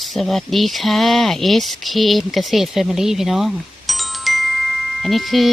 สวัสดีค่ะ SKM เกษตรแฟมิลี่พี่น้อง อันนี้คือ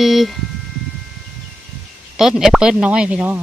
ต้นแอปเปิลน้อยพี่น้อง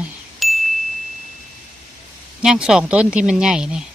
ย่างสองต้นที่มันใหญ่เนี่ย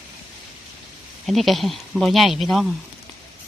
อันนี้ก็บ่ใหญ่พี่น้อง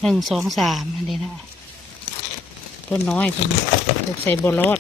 หนึ่งสองสามอันนี้นะต้นน้อยเป็นปลูกใส่บรอด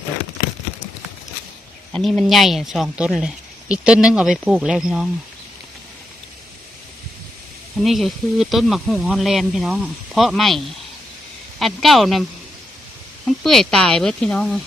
อันนี้มันใหญ่สองต้นเลย อีกต้นนึงเอาไปปลูกแล้วพี่น้อง อันนี้ก็คือต้นหมักหงฮอลแลนด์พี่น้อง เพาะใหม่ อันเก่านะมันเปื่อยตายเบิดพี่น้องเลย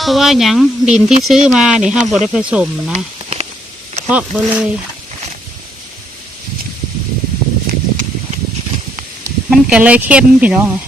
เพราะว่าหยังดินที่ซื้อมาเนี่ยห้ามบได้ผสมนะ เพาะไปเลย มันก็เลยเข้มพี่น้องเลย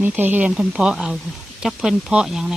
นี่ไทยเรียนเพิ่นเพาะเอา จักเพิ่นเพาะอย่างไร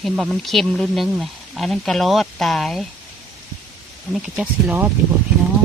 เห็นบอกมันเค็มรุ่นหนึงเลยอันนั้นกระรอดตาย อันนี้ก็จักสิรอดอยู่บ่พี่น้อง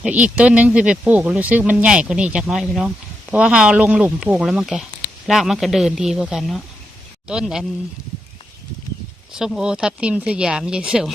แล้วอีกต้นหนึงคือไปปลูกรู้สึกมันใหญ่กว่านี้จักน้อยพี่น้อง เพราะว่าเราลงหลุมปลูกแล้วมันก็รากมันก็เดินดีกว่ากันเนาะต้นอันส้มโอทับทิมสยามยายเสริม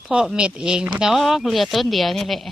พาะเม็ดเองพี่น้องเหลือต้นเดียวนี่แหละ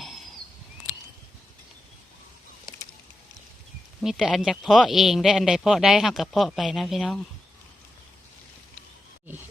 มีแต่อันจากเพาะเองได้อันใดเพาะได้ห้ากับเพาะไปนะพี่น้อง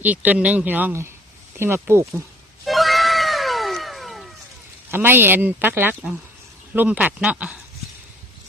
อีกต้นหนึ่งพี่น้อง ที่มาปลูกทำไมอันปักลักลุ่มผัดเนาะ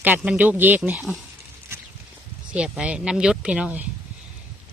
กัดมันโยกเยกเนี่ยเสียบไปน้ำยศพี่น้อง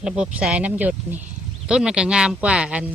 ระบบสายน้ำยศนี่ ต้นมันก็งามกว่าอัน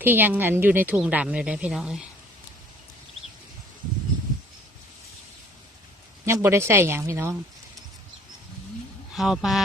ที่ยังอันอยู่ในถุงดำอยู่เลยพี่น้องเอ้ยยังบ่ได้ใส่อย่างพี่น้องเฮามา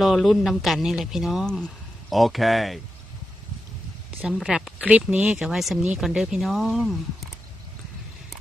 รอรุ่นน้ำกันนี่แหละพี่น้อง Okay. สำหรับคลิปนี้กับไว้สำนี้ก่อนเด้อพี่น้อง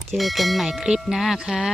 เจอกันใหม่คลิปหน้าค่ะ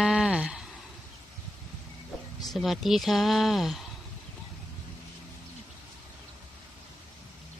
สวัสดีค่ะ